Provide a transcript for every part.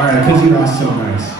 All right, because you lost so nice.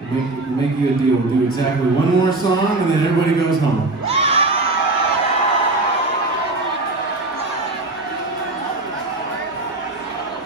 We'll make, make you a deal. We'll do exactly one more song, and then everybody goes home.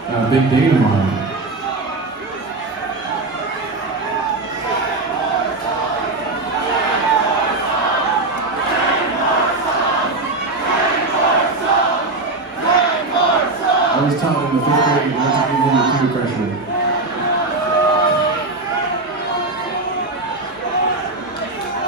Uh, big day tomorrow.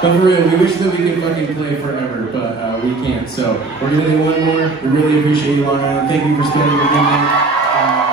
But for real, we wish that we could fucking play forever, but uh, we can't. So we're gonna do one more. We really appreciate you, Long Island. Thank you for spending your evening. Uh,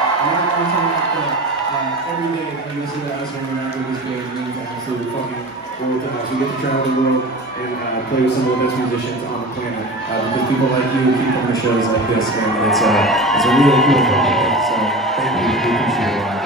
uh, every day when you listen to us and interact with this band, it means absolutely fucking world to us. We get to travel the world and uh, play with some of the best musicians on the planet uh, because people like you keep coming to shows like this, and it's a it's a really cool thing. So thank you. We appreciate it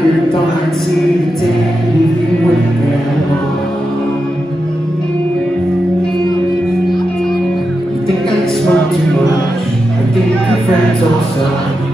I thought I'd see the day you went wrong. You think I smoke too much? I think your friends also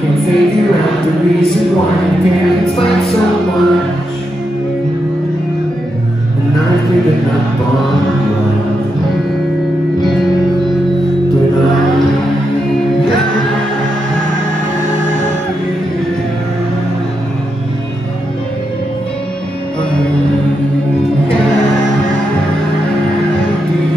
Can't figure out the reason why parents fight so much. And I've given up on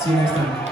See you next time.